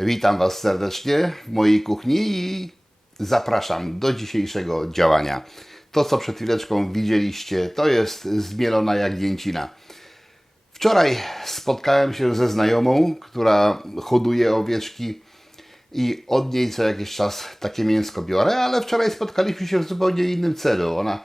Witam Was serdecznie w mojej kuchni i zapraszam do dzisiejszego działania. To, co przed chwileczką widzieliście, to jest zmielona jagnięcina. Wczoraj spotkałem się ze znajomą, która hoduje owieczki i od niej co jakiś czas takie mięsko biorę, ale wczoraj spotkaliśmy się w zupełnie innym celu. Ona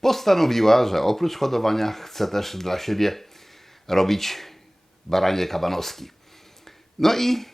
postanowiła, że oprócz hodowania chce też dla siebie robić baranie kabanowski. No i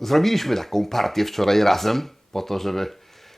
zrobiliśmy taką partię wczoraj razem, po to, żeby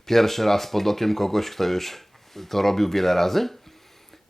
pierwszy raz pod okiem kogoś, kto już to robił wiele razy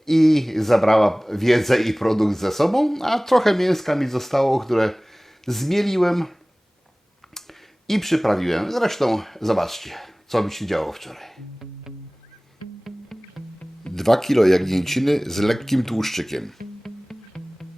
i zabrała wiedzę i produkt ze sobą, a trochę mięska mi zostało, które zmieliłem i przyprawiłem. Zresztą zobaczcie, co mi się działo wczoraj. 2 kilo jagnięciny z lekkim tłuszczykiem.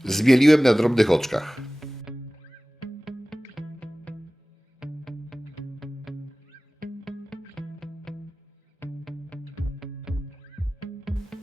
Zmieliłem na drobnych oczkach.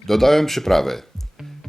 Dodałem przyprawę.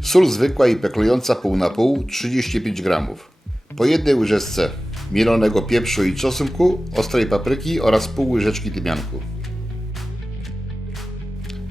Sól zwykła i peklująca pół na pół 35 gramów. Po jednej łyżeczce mielonego pieprzu i czosnku, ostrej papryki oraz pół łyżeczki tymianku.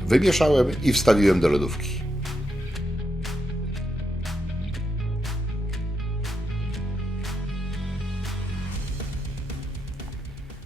Wymieszałem i wstawiłem do lodówki.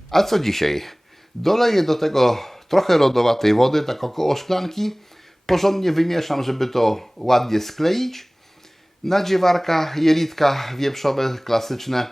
A co dzisiaj? Doleję do tego trochę lodowatej wody, tak około szklanki. Porządnie wymieszam, żeby to ładnie skleić. Nadziewarka, jelitka wieprzowe klasyczne.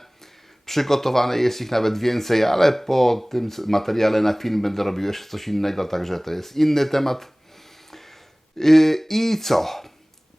Przygotowane jest ich nawet więcej, ale po tym materiale na film będę robił jeszcze coś innego, także to jest inny temat. Yy, I co?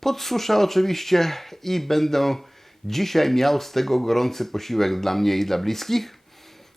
Podsuszę oczywiście i będę dzisiaj miał z tego gorący posiłek dla mnie i dla bliskich.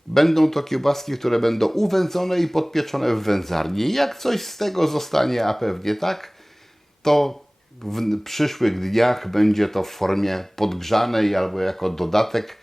Będą to kiełbaski, które będą uwędzone i podpieczone w wędzarni. Jak coś z tego zostanie, a pewnie tak, to w przyszłych dniach będzie to w formie podgrzanej albo jako dodatek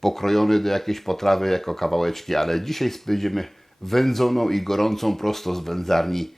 pokrojony do jakiejś potrawy jako kawałeczki, ale dzisiaj będziemy wędzoną i gorącą prosto z wędzarni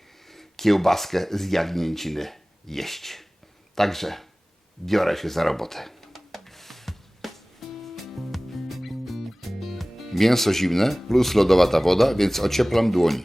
kiełbaskę z jagnięciny jeść. Także biorę się za robotę. Mięso zimne plus lodowata woda, więc ocieplam dłoń.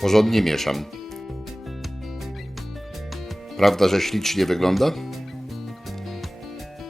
Porządnie mieszam. Prawda, że ślicznie wygląda?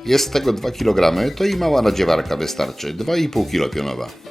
Jest tego 2 kg, to i mała nadziewarka wystarczy, 2,5 kg pionowa.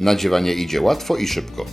Nadziewanie idzie łatwo i szybko.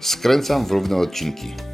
Skręcam w równe odcinki.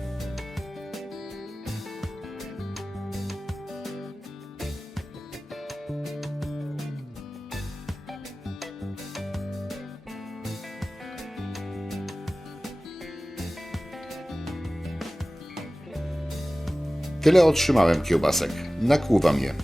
Tyle otrzymałem kiełbasek. Nakłuwam je.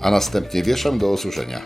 A następnie wieszam do osuszenia.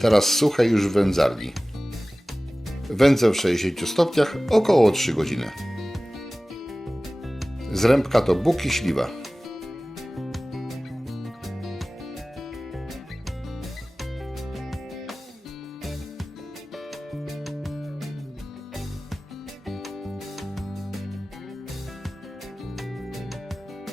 Teraz suche już w wędzarni. Wędzę w 60 stopniach około 3 godziny. Zrębka to bóg i śliwa.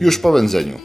Już po wędzeniu.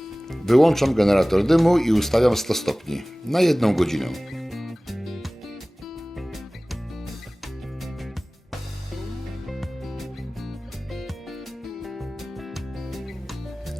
Wyłączam generator dymu i ustawiam 100 stopni na jedną godzinę.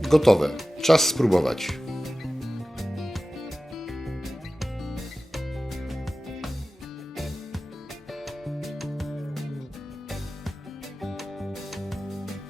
Gotowe. Czas spróbować.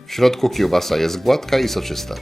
W środku kiełbasa jest gładka i soczysta.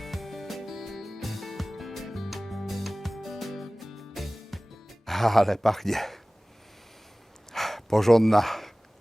Ale pachnie. Porządna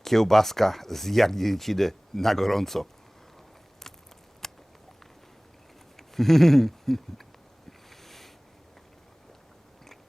kiełbaska z jagnięciny na gorąco.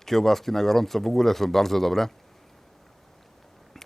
Kiełbaski na gorąco w ogóle są bardzo dobre.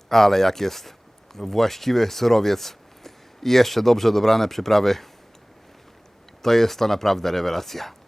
Ale jak jest właściwy surowiec i jeszcze dobrze dobrane przyprawy, to jest to naprawdę rewelacja.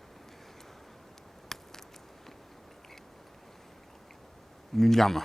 Mniam.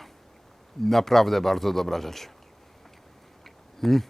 Naprawdę bardzo dobra rzecz. Mm.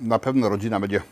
Na pewno rodzina będzie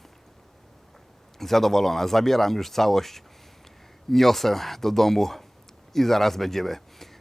zadowolona. Zabieram już całość, niosę do domu i zaraz będziemy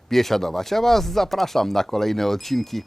biesiadować. A Was zapraszam na kolejne odcinki.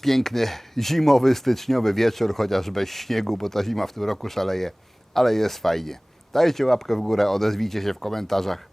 Piękny, zimowy, styczniowy wieczór, chociaż bez śniegu, bo ta zima w tym roku szaleje, ale jest fajnie. Dajcie łapkę w górę, odezwijcie się w komentarzach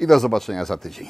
i do zobaczenia za tydzień.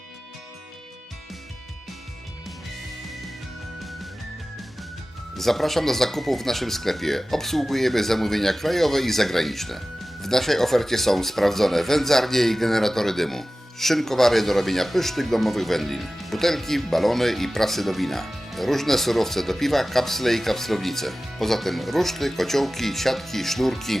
Zapraszam do zakupów w naszym sklepie. Obsługujemy zamówienia krajowe i zagraniczne. W naszej ofercie są sprawdzone wędzarnie i generatory dymu, szynkowary do robienia pysznych domowych wędlin, butelki, balony i prasy do wina, różne surowce do piwa, kapsle i kapslownice. Poza tym ruszty, kociołki, siatki, sznurki.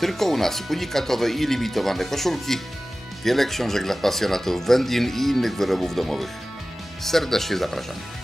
Tylko u nas unikatowe i limitowane koszulki, wiele książek dla pasjonatów wędlin i innych wyrobów domowych. Serdecznie zapraszam.